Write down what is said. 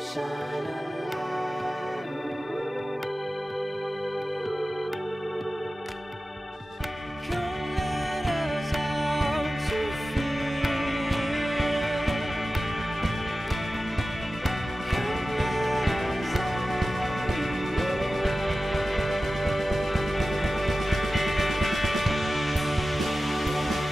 shine